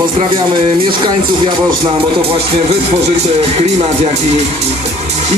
Pozdrawiamy mieszkańców Jaworzna, bo to właśnie wy tworzycie klimat, jaki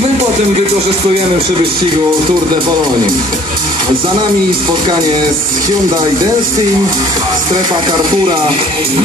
my potem wykorzystujemy przy wyścigu Tour de Pologne. Za nami spotkanie z Hyundai Dance Team, strefa Carrefoura,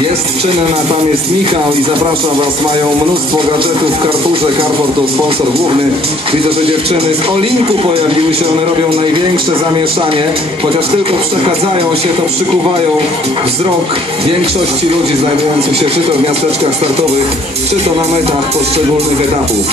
jest czynna, tam jest Michał i zapraszam Was, mają mnóstwo gadżetów w Carrefourze, Carrefour to sponsor główny. Widzę, że dziewczyny z Olimpu pojawiły się, one robią największe zamieszanie, chociaż tylko przechadzają się, to przykuwają wzrok większości ludzi znajdujących się czy to w miasteczkach startowych, czy to na metach poszczególnych etapów.